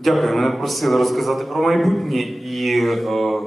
Дякую. Мене просили розказати про майбутнє і е,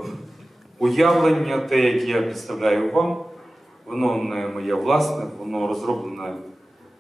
уявлення, те, яке я представляю вам, воно не моє власне, воно розроблене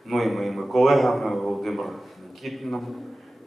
мною і моїми колегами Володимиром Нікітіном,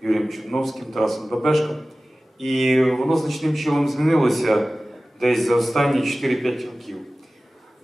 Юрієм Чудновським, Тарасом Бабешком. І воно значним чином змінилося десь за останні 4-5 років.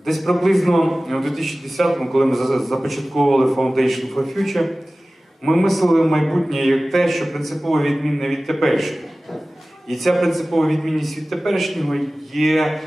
Десь приблизно у 2010-му, коли ми започатковували Foundation for Future, ми мислили майбутнє як те, що принципово відмінне від теперішнього. І ця принципова відмінність від теперішнього є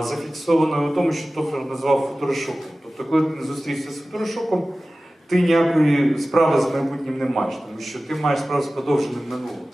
зафіксованою у тому, що Тофлер назвав футурошоком. Тобто, коли ти не зустрівся з футурошоком, ти ніякої справи з майбутнім не маєш, тому що ти маєш справу з продовженим минулим.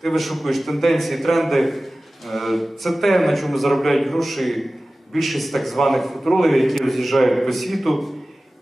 Ти вишукуєш тенденції, тренди. Е, Це те, на чому заробляють гроші більшість так званих футурологів, які роз'їжджають по світу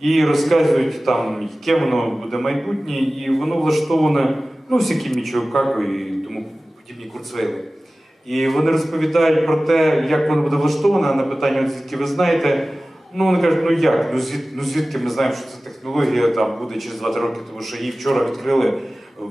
і розказують там, яке воно буде майбутнє, і воно влаштоване, ну, всякі мічокаку і тому подібні курцвейли. І вони розповідають про те, як воно буде влаштоване, а на питання, «От звідки ви знаєте, ну вони кажуть, ну як, ну, звід, ну звідки ми знаємо, що ця технологія там буде через 2 роки, тому що її вчора відкрили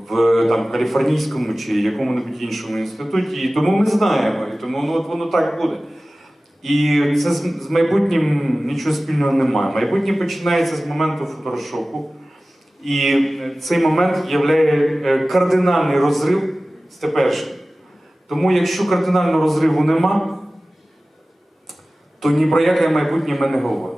в там, Каліфорнійському чи якому-небудь іншому інституті, і тому ми знаємо, і тому ну, от воно так буде. І це з, майбутнім нічого спільного немає. Майбутнє починається з моменту фоторошоку. І цей момент є кардинальний розрив з теперішнім. Тому якщо кардинального розриву нема, то ні про яке майбутнє ми не говоримо.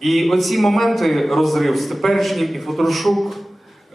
І оці моменти розрив з теперішнім і фоторошок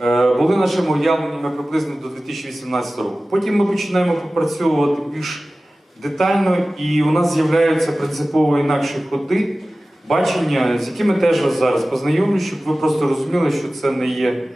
е, були нашими уявленнями приблизно до 2018 року. Потім ми починаємо попрацьовувати більш детально, і у нас з'являються принципово інакші ходи, бачення, з якими теж вас зараз познайомлю, щоб ви просто розуміли, що це не є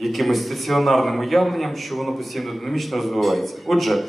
якимось стаціонарним уявленням, що воно постійно динамічно розвивається. Отже,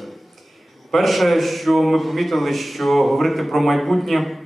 перше, що ми помітили, що говорити про майбутнє.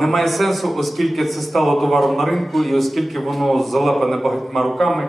Немає сенсу, оскільки це стало товаром на ринку, і оскільки воно залепане багатьма руками,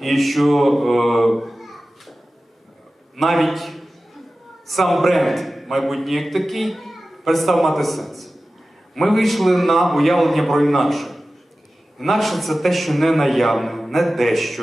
і що е, навіть сам бренд майбутнє як такий перестав мати сенс. Ми вийшли на уявлення про інакше. Інакше це те, що не наявне, не дещо,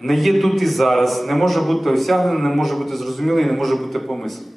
не є тут і зараз, не може бути осягнене, не може бути зрозуміле і не може бути помислене.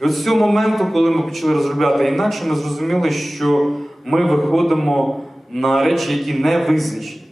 І от з цього моменту, коли ми почали розробляти інакше, ми зрозуміли, що ми виходимо на речі, які не визначені.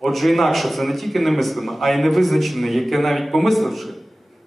Отже, інакше це не тільки немислиме, а й невизначене, яке навіть помисливши,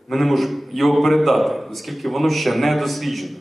ми не можемо його передати, оскільки воно ще не досліджено.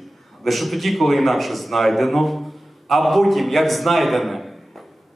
Лише тоді, коли інакше знайдено, а потім, як знайдене,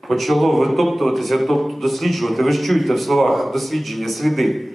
почало витоптуватися, тобто досліджувати, ви ж чуєте в словах дослідження сліди.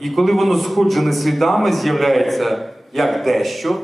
І коли воно сходжене слідами, з'являється як дещо,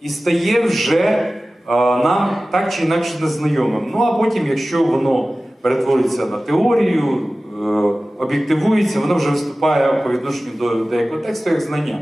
і стає вже е, нам так чи інакше незнайомим. Ну а потім, якщо воно перетворюється на теорію, е, об'єктивується, воно вже виступає по відношенню до деякого тексту як знання.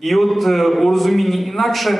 І от е, у розумінні інакше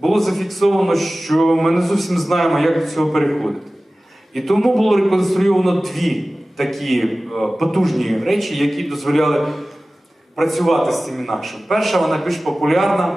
було зафіксовано, що ми не зовсім знаємо, як до цього переходити. І тому було реконструйовано дві такі е, потужні речі, які дозволяли працювати з цим інакшим. Перша, вона більш популярна,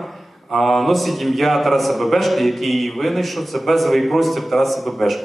носить ім'я Тараса Бебешка, який її винайшов, це безовий простір Тараса Бебешка.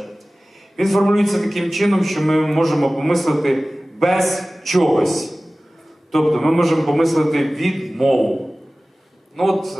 Він формулюється таким чином, що ми можемо помислити без чогось. Тобто ми можемо помислити відмову. Ну от,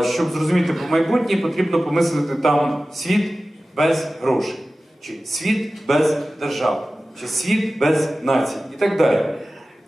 е, щоб зрозуміти про майбутнє, потрібно помислити там світ без грошей, чи світ без держави, чи світ без націй і так далі.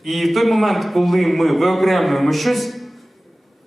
І в той момент, коли ми виокремлюємо щось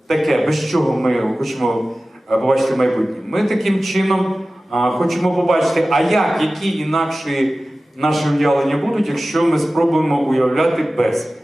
таке, без чого ми хочемо е, побачити майбутнє, ми таким чином хочемо побачити, а як, які інакші наші уявлення будуть, якщо ми спробуємо уявляти без.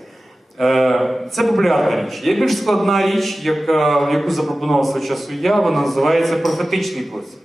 Е, Це популярна річ. Є більш складна річ, яка, яку запропонував свого часу я, вона називається профетичний простір.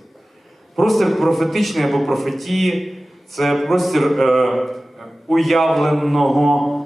Простір профетичний або профетії це простір е, уявленого,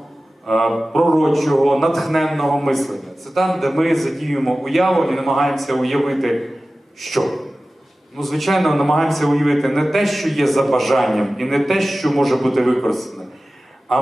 е, пророчого, натхненного мислення. Це там, де ми задіюємо уяву і намагаємося уявити, що. Ну, звичайно, намагаємося уявити не те, що є за бажанням, і не те, що може бути використане, а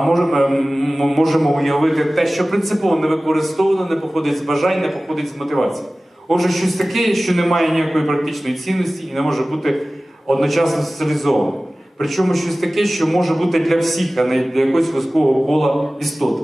можемо, уявити те, що принципово не використовано, не походить з бажань, не походить з мотивації. Отже, щось таке, що не має ніякої практичної цінності і не може бути одночасно соціалізовано. Причому щось таке, що може бути для всіх, а не для якогось вузького кола істоти.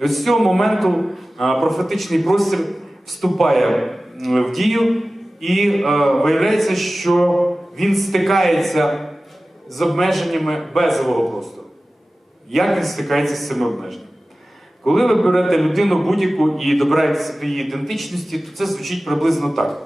І ось з цього моменту профетичний простір вступає в дію, і е, виявляється, що він стикається з обмеженнями безового простору. Як він стикається з цими обмеженнями? Коли ви берете людину будь-яку і добираєтеся до її ідентичності, то це звучить приблизно так.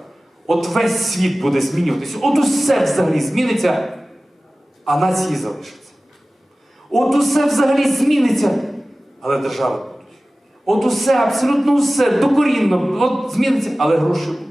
От весь світ буде змінюватися, от усе взагалі зміниться, а нації залишаться. От усе взагалі зміниться, але держави будуть. От усе, абсолютно усе, докорінно, от зміниться, але гроші будуть.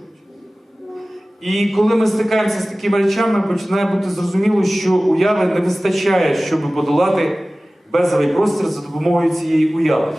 І коли ми стикаємося з такими речами, починає бути зрозуміло, що уяви не вистачає, щоб подолати безовий простір за допомогою цієї уяви.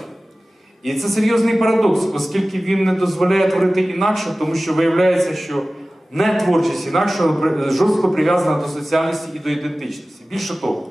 І це серйозний парадокс, оскільки він не дозволяє творити інакше, тому що виявляється, що не творчість інакшого жорстко прив'язана до соціальності і до ідентичності. Більше того,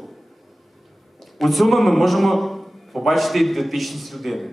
у цьому ми можемо побачити ідентичність людини.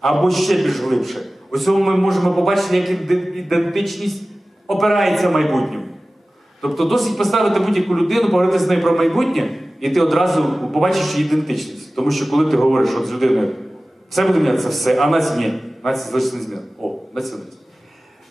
Або ще більш глибше. У цьому ми можемо побачити, як ідентичність опирається майбутньому. Тобто досить поставити будь-яку людину, поговорити з нею про майбутнє, і ти одразу побачиш її ідентичність. Тому що коли ти говориш от з людиною, все буде мінятися, все, а нація ні. Нація залишиться незмінна. О, націоналіст.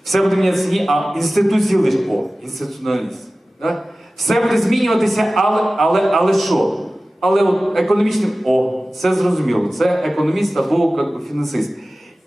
Все буде мінятися ні, а інституції лише. О, інституціоналіст. Да? Все буде змінюватися, але, але, але що? Але от економічним, о, це зрозуміло. Це економіст або фінансист.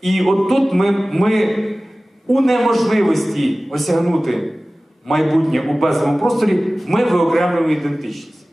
І от тут ми, ми у неможливості осягнути майбутнє у безовому просторі, ми виокремлюємо ідентичність.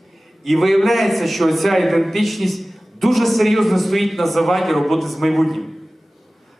І виявляється, що ця ідентичність дуже серйозно стоїть на заваді роботи з майбутнім.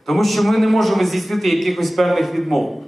Тому що ми не можемо здійснити якихось певних відмов.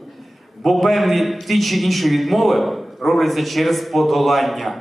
Бо певні ті чи інші відмови робляться через подолання.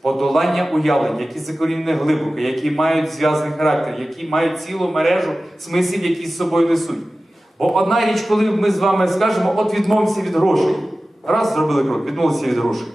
Подолання уявлень, які закорінені глибоко, які мають зв'язаний характер, які мають цілу мережу смислів, які з собою несуть. Бо одна річ, коли ми з вами скажемо, от відмовимося від грошей. Раз зробили крок, відмовилися від грошей.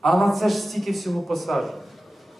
А на це ж стільки всього посаджено.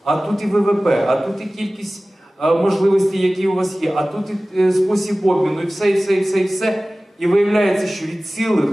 А тут і ВВП, а тут і кількість е, можливостей, які у вас є, а тут і е, спосіб обміну, і все, і все, і все, і все. І виявляється, що від цілих,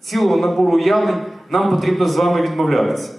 цілого набору уявлень нам потрібно з вами відмовлятися.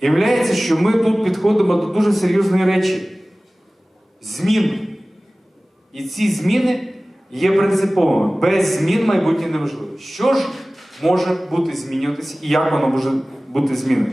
І виявляється, що ми тут підходимо до дуже серйозної речі змін. І ці зміни є принциповими. Без змін майбутнє неможливо. Що ж може бути змінюватися і як воно може бути змінено?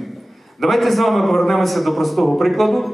Давайте з вами повернемося до простого прикладу.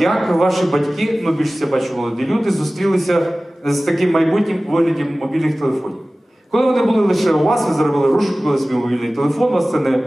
Як ваші батьки, ну більше я бачу молоді люди, зустрілися з таким майбутнім у вигляді мобільних телефонів. Коли вони були лише у вас, ви заробили гроші, купили свій мобільний телефон, вас це не, е,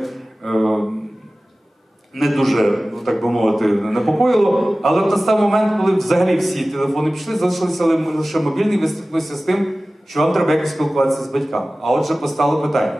не дуже, ну так би мовити, непокоїло. Але настав момент, коли взагалі всі телефони пішли, залишилися ли- лише мобільний, ви стикнулися з тим, що вам треба якось спілкуватися з батьками. А отже, постало питання: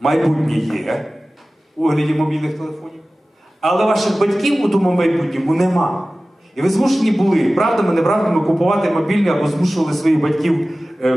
майбутнє є у вигляді мобільних телефонів, але ваших батьків у тому майбутньому нема. І ви змушені були правдами, неправдами купувати мобільні або змушували своїх батьків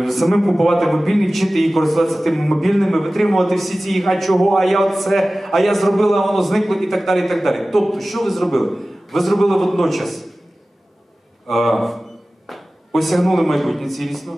самим купувати мобільні, вчити їх користуватися тими мобільними, витримувати всі ці а чого, а я оце, а я зробила, а воно зникло і так далі. і так далі. Тобто, що ви зробили? Ви зробили водночас. Е, осягнули майбутнє цілісно,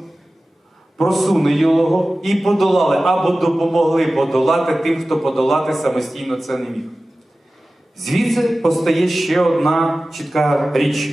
просунули його і подолали або допомогли подолати тим, хто подолати самостійно це не міг. Звідси постає ще одна чітка річ.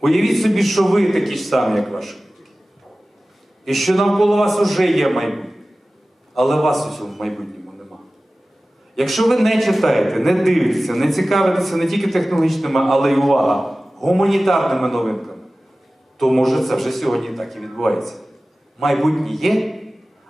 Уявіть собі, що ви такі ж самі, як ваші. І що навколо вас уже є майбутнє. Але вас у цьому майбутньому нема. Якщо ви не читаєте, не дивитеся, не цікавитеся не тільки технологічними, але й увага, гуманітарними новинками, то може це вже сьогодні так і відбувається. Майбутнє є,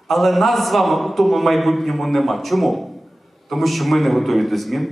але нас з вами у тому майбутньому нема. Чому? Тому що ми не готові до змін,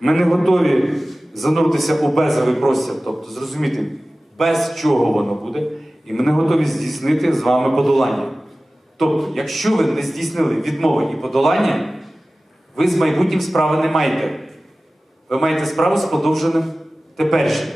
ми не готові зануритися у безовий простір, тобто зрозуміти, без чого воно буде, і ми не готові здійснити з вами подолання. Тобто, якщо ви не здійснили відмови і подолання, ви з майбутнім справи не маєте. Ви маєте справу з подовженим теперішнім.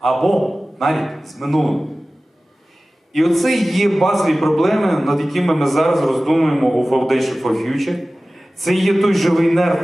Або навіть з минулим. І оце є базові проблеми, над якими ми зараз роздумуємо у Foundation for Future. Це є той живий нерв,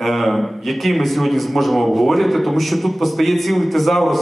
е, який ми сьогодні зможемо обговорити, тому що тут постає цілий тезаурус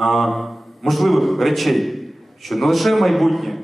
е, можливих речей, що не лише майбутнє,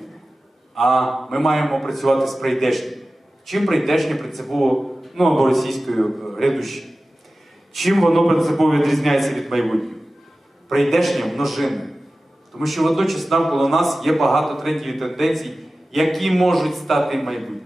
а ми маємо працювати з прийдешнім. Чим прийдешнє принципово, ну або російською е, грядуще? Чим воно принципово відрізняється від майбутнього? Прийдешнє множинне. Тому що водночас навколо нас є багато і тенденцій, які можуть стати майбутнім.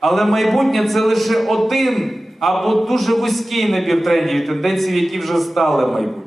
Але майбутнє це лише один або дуже вузький набір трендів і тенденцій, які вже стали майбутнім.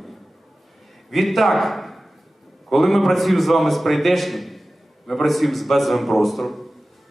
Відтак, коли ми працюємо з вами з прийдешнім, ми працюємо з безовим простором,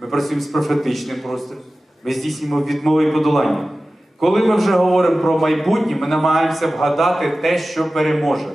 ми працюємо з профетичним простором, ми здійснюємо відмови і подолання. Коли ми вже говоримо про майбутнє, ми намагаємося вгадати те, що переможе.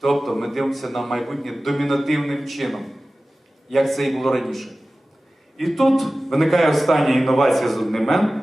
Тобто ми дивимося на майбутнє домінативним чином, як це і було раніше. І тут виникає остання інновація з однимен.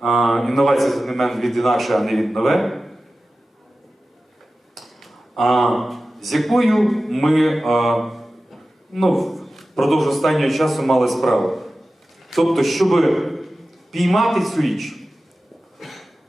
А, інновація з однимен від інакше, а не від нове. А, з якою ми а, ну, впродовж останнього часу мали справу. Тобто, щоб піймати цю річ,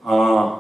а,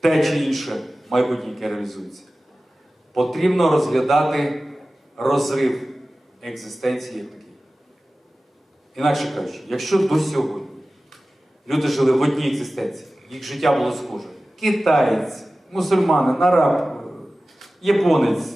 те чи інше майбутнє, яке реалізується, потрібно розглядати розрив екзистенції як такий. Інакше кажучи, якщо до сьогодні люди жили в одній екзистенції, їх життя було схоже. Китаєць, мусульманин, араб, японець,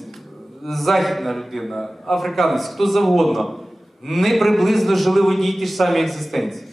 західна людина, африканець, хто завгодно, не приблизно жили в одній і тій ж самій екзистенції.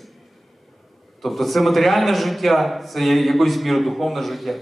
Тобто це матеріальне життя, це якоюсь мірою духовне життя.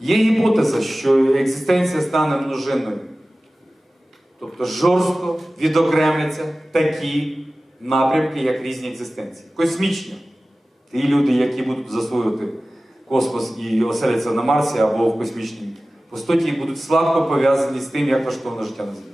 Є гіпотеза, що екзистенція стане множинною. Тобто жорстко відокремляться такі напрямки, як різні екзистенції. Космічні. Ті люди, які будуть засвоювати космос і оселяться на Марсі або в космічній пустоті, будуть сладко пов'язані з тим, як влаштоване життя на Землі.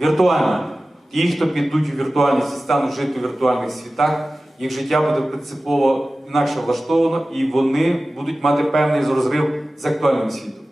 Віртуально. Ті, хто підуть у віртуальність і стануть жити у віртуальних світах, їх життя буде принципово інакше влаштовано, і вони будуть мати певний розрив з актуальним світом.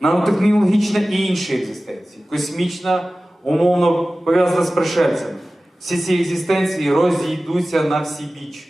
Нанотехнологічна і інші екзистенції. Космічна, умовно пов'язана з пришельцями. Всі ці екзистенції розійдуться на всі біч.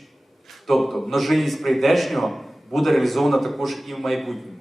Тобто множинність прийдешнього буде реалізована також і в майбутньому.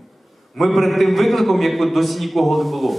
Ми перед тим викликом, як досі нікого не було.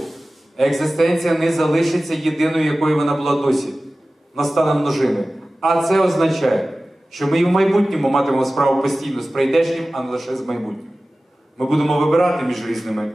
Екзистенція не залишиться єдиною, якою вона була досі. Вона стане множиною. А це означає, що ми і в майбутньому матимемо справу постійно з прийдешнім, а не лише з майбутнім. Ми будемо вибирати між різними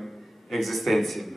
екзистенціями.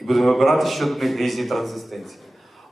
І будемо вибирати щодо них різні трансистенції.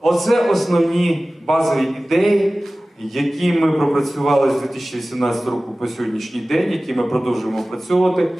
Оце основні базові ідеї, які ми пропрацювали з 2018 року по сьогоднішній день, які ми продовжуємо опрацьовувати.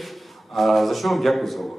А, За що вам дякую за увагу.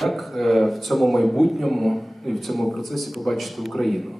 Так, е, в цьому майбутньому і в цьому процесі побачити Україну,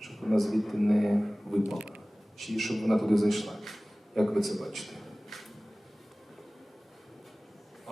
щоб вона звідти не випала, чи щоб вона туди зайшла. Як ви це бачите?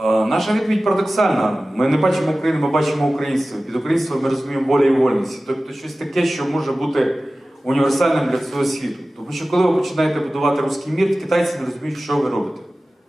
Е, Наша відповідь парадоксальна. Ми не бачимо Україну, ми бачимо українство. Під українством ми розуміємо воля і вольність. Тобто щось таке, що може бути універсальним для цього світу. Тому що коли ви починаєте будувати русський мір, китайці не розуміють, що ви робите.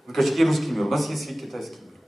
Ви кажете, який русський мір? У нас є свій китайський мір.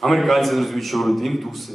Американці не розуміють, що робите, індуси.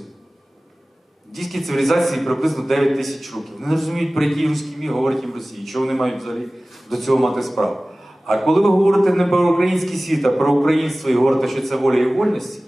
Індійській цивілізації приблизно 9 тисяч років. Вони не розуміють, про який русський мір говорить їм Росії, що вони мають взагалі до цього мати справу. А коли ви говорите не про український світ, а про українство і говорите, що це воля і вольності,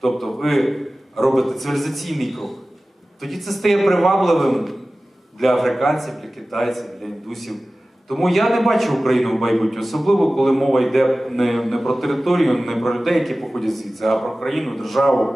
тобто ви робите цивілізаційний крок, тоді це стає привабливим для африканців, для китайців, для індусів. Тому я не бачу Україну в майбутньому, особливо коли мова йде не, не про територію, не про людей, які походять звідси, а про країну, державу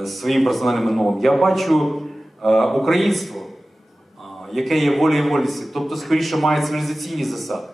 е, з своїм персональним минулим. Я бачу е, українство, е, яке є волі і вольності, тобто скоріше має цивілізаційні засади.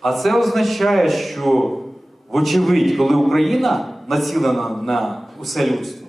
А це означає, що, вочевидь, коли Україна націлена на усе людство,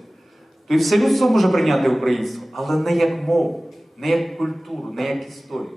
то і все людство може прийняти українство, але не як мову, не як культуру, не як історію.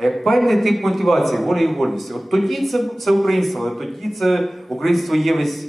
А як певний тип мотивації, волі і вольності. От тоді це, це українство, але тоді це українство є весь.